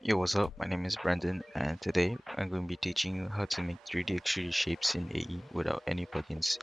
Yo, what's up? My name is Brandon, and today I'm going to be teaching you how to make 3D extruded shapes in AE without any plugins.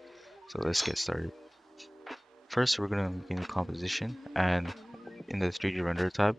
So let's get started. First, we're going to a composition, and in the 3D render tab,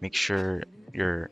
make sure your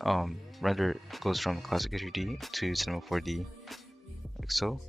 um, render goes from classic 3D to Cinema 4D, like so,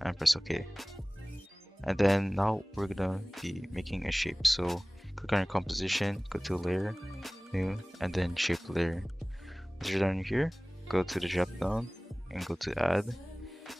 and press OK. And then now we're going to be making a shape. So click on your composition, go to layer, new, and then shape layer. Once you're done here, go to the drop down and go to add,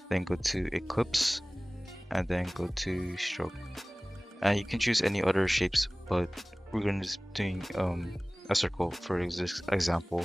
then go to ellipse and then go to stroke. And you can choose any other shapes, but we're going to be doing um, a circle for this example.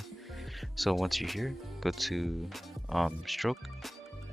So once you're here, go to um, stroke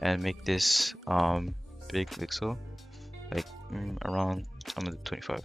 and make this um, big pixel, like mm, around I'm gonna 25,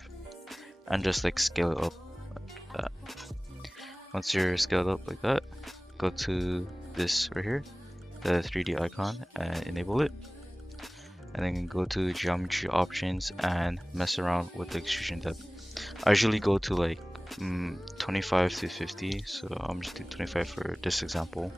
and just like scale it up. Once you're scaled up like that, go to this right here, the 3D icon, and enable it. And then go to geometry options and mess around with the extrusion depth. I usually go to like mm, 25 to 50, so I'm just doing 25 for this example.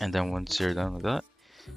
And then once you're done with that,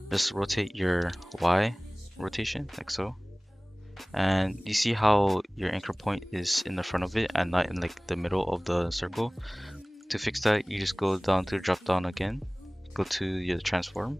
just rotate your Y rotation like so. And you see how your anchor point is in the front of it and not in like the middle of the circle. To fix that, you just go down to drop down again, go to your transform,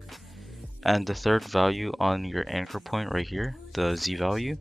and the third value on your anchor point right here, the Z value,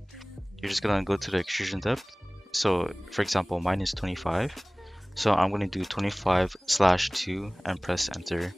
you're just gonna go to the extrusion depth. So for example, mine is 25. So I'm gonna do 25 slash 2 and press enter.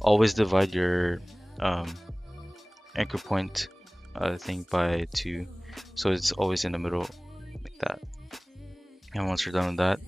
Always divide your um, anchor point uh, thing by 2 so it's always in the middle like that. And once you're done with that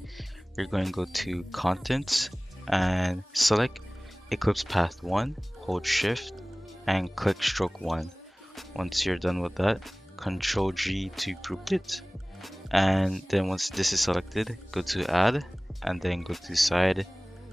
you're going to go to contents and select Ellipse path 1 hold shift and click stroke 1 once you're done with that control G to group it. And then once this is selected go to add and then go to side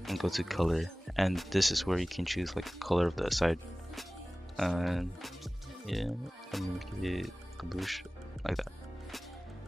and go to color. And this is where you can choose like the color of the side. And yeah let me make it like that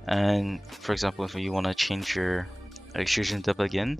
and for example if you want to change your extrusion depth again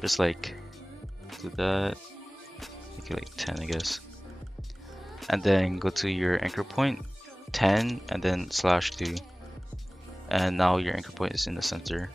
just like do that. Make it like 10 I guess. And then go to your anchor point 10 and then slash 2 and now your anchor point is in the center.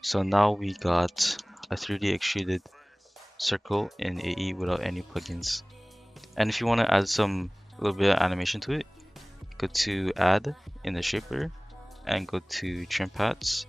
So now we got a 3d extruded circle in AE without any plugins. And if you want to add some little bit of animation to it go to add in the shaper and go to trim paths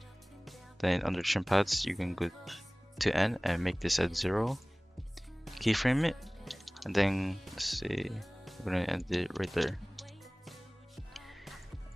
then under trim paths you can go to end and make this at zero. Keyframe it. And then let's see we're gonna end it right there.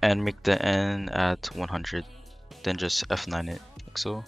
And make the end at 100 then just f9 it like so.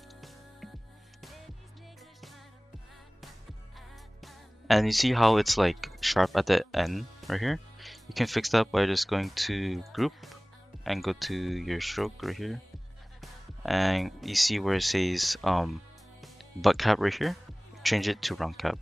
And you see how it's like sharp at the end right here? You can fix that by just going to group and go to your stroke right here. And you see where it says um, butt cap right here. Change it to round cap.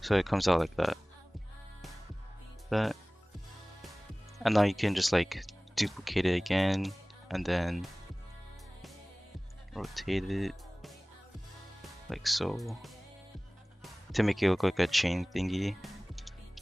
So it comes out like that. That. And now you can just like duplicate it again and then rotate it like so to make it look like a chain thingy.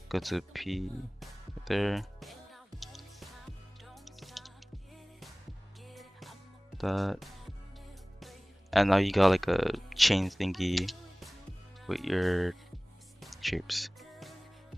Go to P right there. That. And now you got like a chain thingy with your shapes.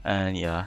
And yeah,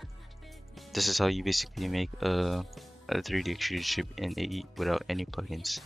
this is how you basically make a, a 3D extrusion chip in AE without any plugins.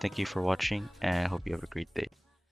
Thank you for watching and hope you have a great day.